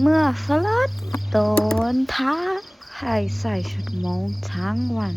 เมื่อฟลอดโดนท้าให้ใส่ชุดมงทั้งวัน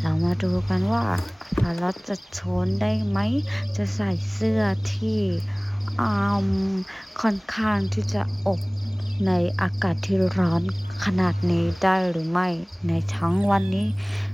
เรามาดูกันว่าฟลอดจะชนได้ไหม จะใส่เสื้อที่อ่าค่อนข้างที่จะอบ ในอากาศที่ร้อนขนาดนี้ได้หรือไม่ในทั้งวันนี้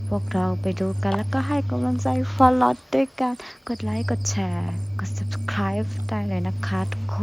พวกเราไปดูกันแล้วก็ให้กำลังใจฟอลอดด้วยกันกดไลค์กดแชร์ กด subscribe ได้เลยนะคะทุกค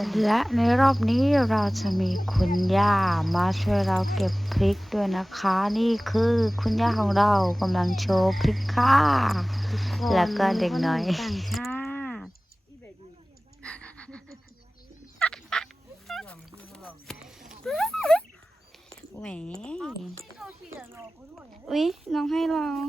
น และในรอบนี้เราจะมีคุณย่ามาช่วยเราเก็บพริกด้วยนะคะ นี่คือคุณย่าของเรากำลังโชว์พริกค่ะ แล้วก็เด็กน้อย ต่างชาติ แหวอุ๊ยน้องให้ลอง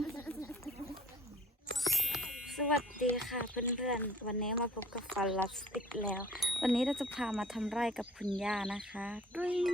สวัสดีค่ะเพื่อนๆ วันนี้มาพบกับฟันลัสติกแล้ว วันนี้เราจะพามาทำไร่กับคุณย่านะคะดริง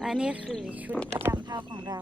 และนี่คือชุดประจำภาพของเรา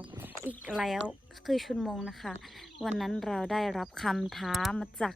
อีกแล้วคือชุดมงนะคะ วันนั้นเราได้รับคำท้ามาจาก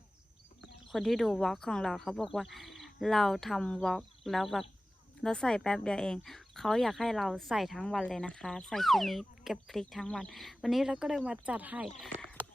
คนที่ดูวอล์กของเราเขาบอกว่าเราทำวอล์กแล้วแบบ เราใส่แป๊บเดียวเอง เขาอยากให้เราใส่ทั้งวันเลยนะคะ ใส่ชุดนี้เก็บพลิกทั้งวัน วันนี้เราก็เลยมาจัดให้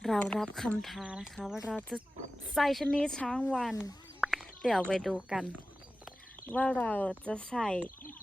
เรารับคำท้านะคะ ว่าเราจะใส่ชุดนี้ทั้งวัน เดี๋ยวไปดูกัน ว่าเราจะใส่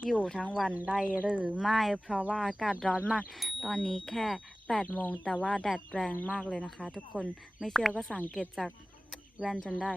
อยู่ทั้งวันได้หรือไม่เพราะว่าอากาศร้อนมาก ตอนนี้แค่8โมงแต่ว่าแดดแรงมากเลยนะคะ ทุกคนไม่เชื่อก็สังเกตจากแว่นฉันได้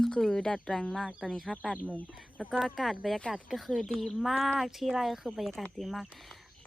ก็คือแดดแรงมากตอนนี้ค่8โมงแล้วก็อากาศบรรยากาศก็คือดีมากที่ไร่ก็คือบรรยากาศดีมาก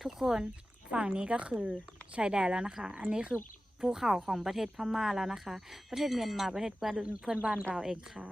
ทุกคนฝั่งนี้ก็คือชายแดนแล้วนะคะ อันนี้คือภูเขาของประเทศพม่าแล้วนะคะ ประเทศเมียนมาประเทศเพื่อนเพื่อนบ้านเราเองค่ะ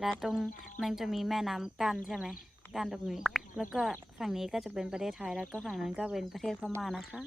และตรงมันจะมีแม่น้ำกั้นใช่ไหมกั้นตรงนี้ แล้วก็ฝั่งนี้ก็จะเป็นประเทศไทยแล้วก็ฝั่งนั้นก็เป็นประเทศพม่านะคะ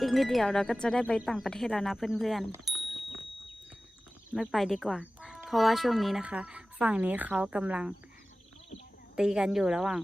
อีกนิดเดียวเราก็จะได้ไปต่างประเทศแล้วนะเพื่อนๆ ไม่ไปดีกว่า เพราะว่าช่วงนี้นะคะ ฝั่งนี้เขากำลังตีกันอยู่ระหว่าง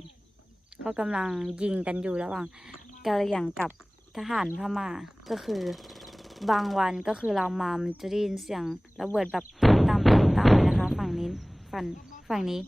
เขากำลังยิงกันอยู่ระหว่างกะหรี่งกับทหารพม่าก็คือบางวันก็คือเรามามันจะได้ยินเสียงระเบิดแบบตามตามเลยนะคะ ฝั่งนี้ฝั่งฝั่งนี้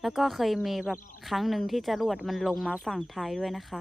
แล้วก็เคยมีแบบครั้งหนึ่งที่จรวดมันลงมาฝั่งไทยด้วยนะคะ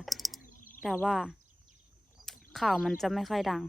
แต่ว่าข่าวมันจะไม่ค่อยดัง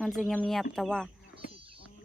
มันจะเงียบๆแต่ว่า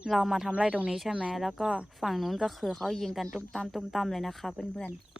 เรามาทำไร่ตรงนี้ใช่ไหมแล้วก็ฝั่งนู้นก็คือเขายิงกันตุ้มตามตุ้มตามเลยนะคะ เพื่อนๆ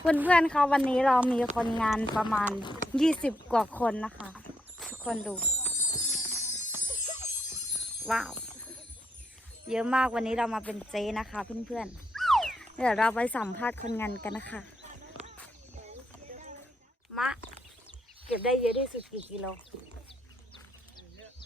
เพื่อนๆคะวันนี้เรามีคนงานประมาณยี่สิบกว่าคนนะคะ ทุกคนดู ว้าว เยอะมากวันนี้เรามาเป็นเจนะคะ เพื่อนๆเดี๋ยวเราไปสัมภาษณ์คนงานกันนะคะ มะ เก็บได้เยอะที่สุดกี่กิโล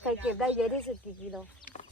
เคยเก็บได้เยอะที่สุดกี่กิโล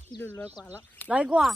กิโลร้อยกว่าแล้วร้อยกว่า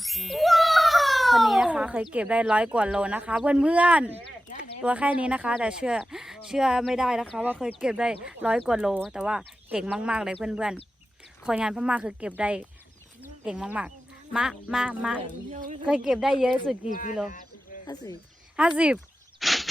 คนนี้นะคะเคยเก็บได้ร้อยกว่าโลนะคะ เพื่อนเพื่อนๆตัวแค่นี้นะคะ แต่เชื่อเชื่อไม่ได้นะคะ ว่าเคยเก็บได้ร้อยกว่าโล แต่ว่าเก่งมากๆเลยเพื่อนเพื่อนๆคนงานพม่าคือเก็บได้เก่งมากๆ มามามาเคยเก็บได้เยอะสุดกี่กิโลห้าสิบห้าสิบ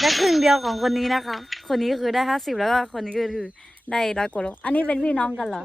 และครึ่งเดียวของคนนี้นะคะ คนนี้คือได้ห้าสิบแล้วก็คนนี้ก็คือได้ร้อยกว่าโล อันนี้เป็นพี่น้องกันเหรอ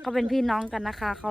เขาเป็นพี่น้องกันนะคะ เขา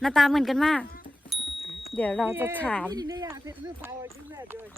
หน้าตาเหมือนกันมาก เดี๋ยวเราจะถาม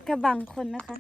แค่บางคนนะคะ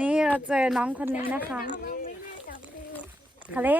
นี่เราเจอน้องคนนี้นะคะคาเล่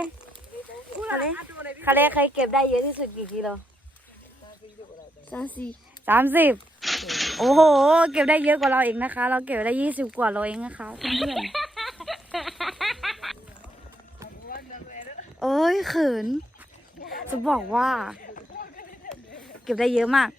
คาเล่คาเล่เคยเก็บได้เยอะที่สุดกี่กิโลสามสี่สามสิบโอ้โห เก็บได้เยอะกว่าเราเองนะคะ เราเก็บได้ยี่สิบกว่าโลเองนะคะเพื่อน เอ้ยเขิน จะบอกว่า เก็บได้เยอะมาก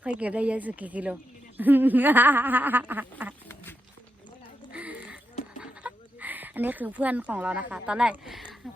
เคยเก็บได้เยอะสุดกี่กิโล อันนี้คือเพื่อนของเรานะคะ ตอนแรก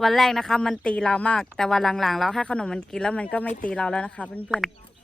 วันแรกนะคะ มันตีเรามาก แต่วันหลังๆ เราให้ขนมมันกินแล้วมันก็ไม่ตีเราแล้วนะคะ เพื่อนๆ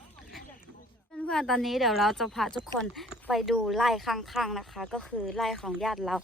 เพื่อนๆตอนนี้เดี๋ยวเราจะพาทุกคนไปดูไร่ข้างๆนะคะ ก็คือไร่ของญาติเรา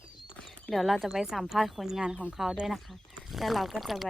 เดี๋ยวเราจะไปสัมภาษณ์คนงานของเขาด้วยนะคะ แล้วเราก็จะไป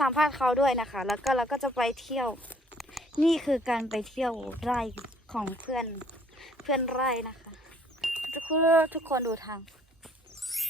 สัมภาษณ์เขาด้วยนะคะ แล้วก็เราก็จะไปเที่ยว นี่คือการไปเที่ยวไร่ของเพื่อนเพื่อนไร่นะคะ ทุกคนทุกคนดูทาง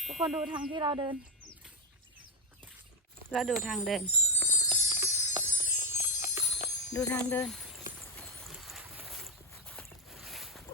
ทุกคนดูทางที่เราเดินแล้วดูทางเดิน ดูทางเดิน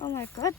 โอ้ my god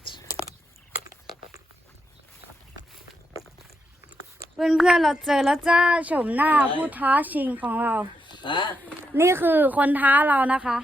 เพื่อนเพื่อนๆเราเจอแล้วจ้าโฉมหน้าผู้ท้าชิงของเรา ฮะนี่คือคนท้าเรานะคะ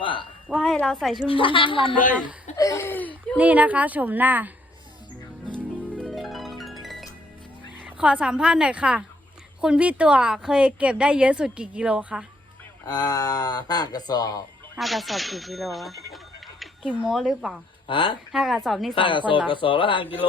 ว่าว่าให้เราใส่ชุดม้วนทั้งวันนะเฮ้ยคะ นี่นะคะชมหน้า ขอสัมภาษณ์หน่อยค่ะ คุณพี่ตัวเคยเก็บได้เยอะสุดกี่กิโลคะอ่าห้ากระสอบห้ากระสอบกี่กิโลอะกี่โมหรือเปล่า ฮะห้ากระสอบนี่สห้าองกระคสนอบเหรอกระสอบละห้ากิโล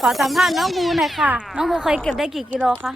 ขอสัมภาษณ์น้องภูหน่อยค่ะ น้องภูเคยเก็บได้กี่กิโลคะ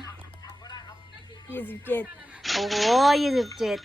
ยี่สิบเจ็ดโอ้โหยี่สิบเจ็ด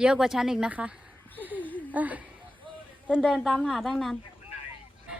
เยอะกว่าฉันอีกนะคะเอ้ยเดินเดินตามหาตั้งนาน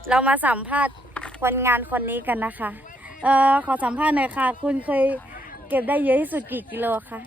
เรามาสัมภาษณ์คนงานคนนี้กันนะคะเอ่อขอสัมภาษณ์หน่อยค่ะ คุณเคยเก็บได้เยอะที่สุดกี่กิโลคะ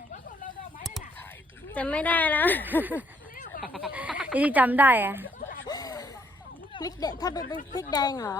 จำไม่ได้นะที่จำได้อะ พริกแดงถ้าเป็นพริกแดงเหรอ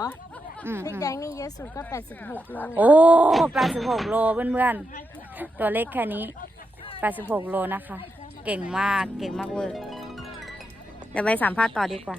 อืมพริกแดงนี่เยอะสุดก็แปดสิบหกโลโอ้แปดสิบหกโลเพื่อนๆ ตัวเล็กแค่นี้แปดสิบหกโลนะคะ เก่งมาก เก่งมากเวอร์ เดี๋ยวไปสัมภาษณ์ต่อดีกว่า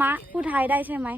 มะผู้ไทยได้ใช่ไหม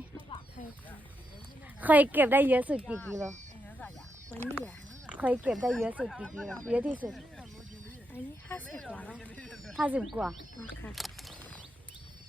เคยเก็บได้เยอะสุดกี่กิโล วันนี้อะเคยเก็บได้เยอะสุดกี่กิโล เยอะที่สุด อันนี้ห้าสิบกว่าแล้ว ห้าสิบกว่าค่ะ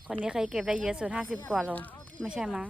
คนนี้เคยเก็บได้เยอะสุดห้าสิบกว่าโลไม่ใช่มั้ง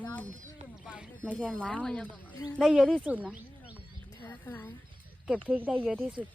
ไม่ใช่มั้งได้เยอะที่สุดนะเธออะไรเก็บพริกได้เยอะที่สุด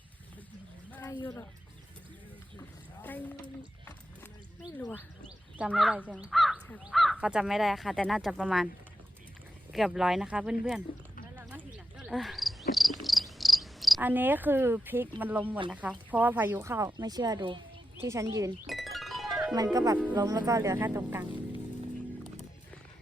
ได้อยูหรอได้อยูไม่รู้อะจำไม่ได้ใช่ไหมเขาจำไม่ได้ค่ะ แต่น่าจะประมาณ เกือบร้อยนะคะเพื่อนๆเอ้ออันนี้คือพริกมันล้มหมดนะคะ เพราะว่าพายุเข้าไม่เชื่อดู ที่ฉันยืน มันก็แบบล้มแล้วก็เหลือแค่ตรงกลาง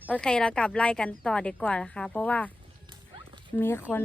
โอเคเรากลับไล่กันต่อดีกว่านะคะ เพราะว่ามีคน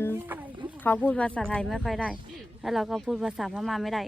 เขาพูดภาษาไทยไม่ค่อยได้ แล้วเราก็พูดภาษาพม่าไม่ได้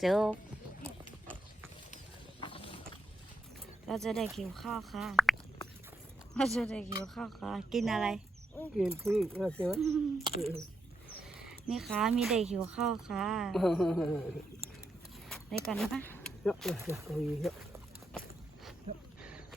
เจอเราจะได้ขิวข้าวค่ะเราจะได้ขิวข้าวค่ะ กินอะไร กินพริกเออเสือนี่ค่ะมีเด็กหิวข้าวค่ะไปก่อนนะ เยอะเลยเยอะเยอะ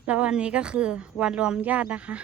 แล้ววันนี้ก็คือวันรวมญาตินะคะ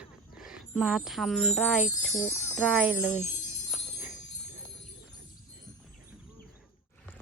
มาทำไร่ทุกไร่เลย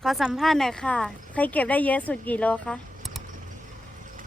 ขอสัมภาษณ์หน่อยค่ะ ใครเก็บได้เยอะสุดกี่โลคะ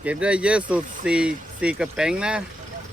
เก็บได้เยอะสุดสี่สี่กระแป้งนะ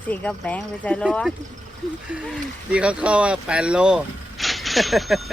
สี่กระแบงไปใจโลอะ ที่เขาเข้าว่าแปดโล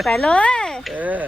ไปเลยเออ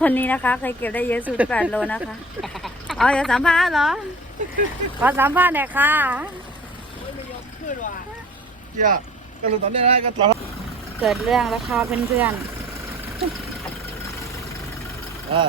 คนนี้นะคะ เคยเก็บได้เยอะสุดแปดโลนะคะอ๋ออย่าสัมภาษณ์เหรอขอสัมภาษณ์หน่อยค่ะเจ้าก็รู้ตอนนี้นะก็ตอนเกิดเรื่องแล้วค่ะเพื่อนอ่า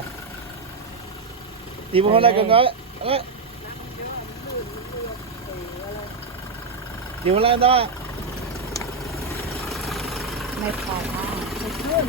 ตีบุคคลอะไรกันเนาะเอ้ยตีบุคคลอะไรนะๆไม่พอมาก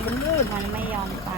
มันลื่นมันไม่ยอมไป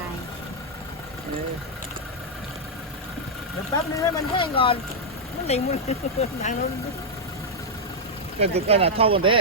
เดี๋ยวแป๊บนึงให้มันแห้งก่อน มันหนิงมันหนังแล้วก็จุดกันอะเท่ากันเด้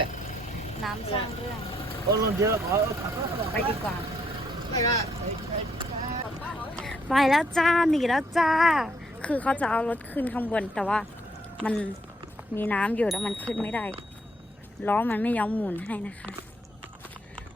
น้ำสร้างเรื่องโอ้ลงเยอะขอขับรถไปดีกว่าได้ค่ะไปแล้วจ้าหนีแล้วจ้า คือเขาจะเอารถขึ้นข้างบนแต่ว่ามันมีน้ำอยู่แล้วมันขึ้นไม่ได้ ล้อมันไม่ยอมหมุนให้นะคะ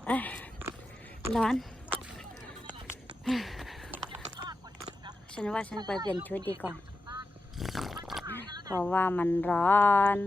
เอ้ยร้อน ฉันว่าฉันไปเปลี่ยนชุดดีกว่า เพราะว่ามันร้อน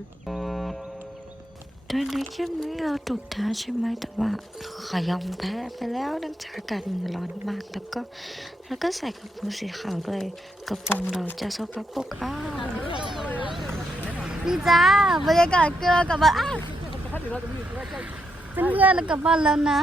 โดยในคลิปนี้เราถูกท้าใช่ไหมแต่ว่าขอยอมแพ้ไปแล้วเนื่องจากอากาศมันร้อนมาก แล้วก็แล้วก็ใส่กระโปรงสีขาวด้วยกระโปรงเราจะสกปรกอ้าวพี่จ้าบรรยากาศเกลือกลับบ้านอ้าวเพื่อนๆเรากลับบ้านแล้วนะ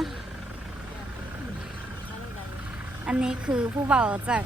อันนี้คือผู้เบาจาก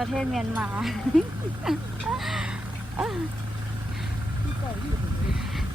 ประเทศเมียนมา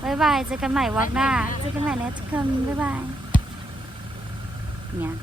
บ๊ายบายเจอกันใหม่วักหน้า เจอกันใหม่นะทุกคน บ๊ายบาย เนี่ย